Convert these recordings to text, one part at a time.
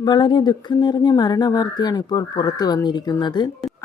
വളരെ ദുഃഖം നിറഞ്ഞ മരണവാർത്തയാണ് ഇപ്പോൾ പുറത്തു വന്നിരിക്കുന്നത്.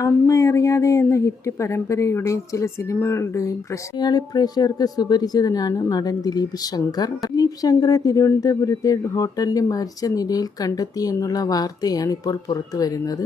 അമ്മ അറിയാതെ എന്ന ഹിറ്റ് പരമ്പരയുടെ ചില സിനിമകളുടെയും മലയാളി പ്രേക്ഷകർക്ക് സുപരിചിതനാണ് നടൻ ദിലീപ് ശങ്കർ. ദിലീപ് ശങ്കറെ തിരുവനന്തപുരത്തെ ഹോട്ടലിൽ മരിച്ച നിലയിൽ കണ്ടെത്തി എന്നുള്ള വാർത്തയാണ് ഇപ്പോൾ പുറത്തു വരുന്നത്.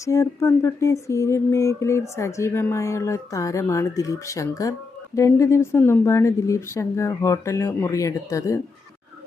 ചെറുപ്പം തൊട്ടേ സീരിയൽ മേഖലയിൽ സജീവമായുള്ള താരമാണ് ദിലീപ് ശങ്കർ. രണ്ട് ദിവസം മുമ്പാണ് ദിലീപ് ശങ്കർ ഹോട്ടൽ മുറിയെടുത്തത്.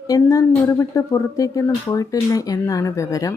എന്നാൽ മുറിവിട്ട് പുറത്തേക്കൊന്നും പോയിട്ടില്ല എന്നാണ് വിവരം.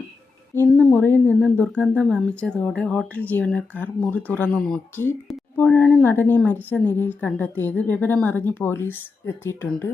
ഇന്ന് മുറിയിൽ നിന്നും ദുർഗന്ധം വമിച്ചതോടെ ഹോട്ടൽ ജീവനക്കാർ മുറി തുറന്നു നോക്കി. ഇപ്പോഴാണ് നടനെ മരിച്ച നിലയിൽ കണ്ടെത്തിയത്. വിവരമറിഞ്ഞ് പോലീസ് എത്തിയിട്ടുണ്ട്.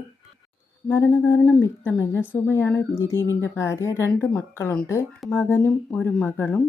മരണകാരണം വ്യക്തമല്ല. സുമയാണ് ദിലീപിന്റെ ഭാര്യ. രണ്ട് മക്കളുണ്ട്. മകനും ഒരു മകളും.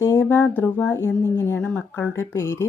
ദേവ ധ്രുവ എന്നിങ്ങനെയാണ് മക്കളുടെ പേര്.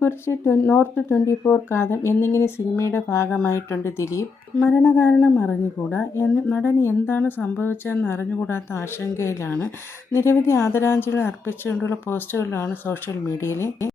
കുറിച്ച് നോർത്ത് ട്വന്റി ഫോർ കാതം എന്നിങ്ങനെ സിനിമയുടെ ഭാഗമായിട്ടുണ്ട് ദിലീപ്. മരണകാരണം അറിഞ്ഞുകൂടാ? എന്ന് നടന് എന്താണ് സംഭവിച്ചതെന്ന് അറിഞ്ഞുകൂടാത്ത ആശങ്കയിലാണ്. നിരവധി ആദരാഞ്ജലികൾ അർപ്പിച്ചുകൊണ്ടുള്ള പോസ്റ്റുകളിലാണ് സോഷ്യൽ മീഡിയയിൽ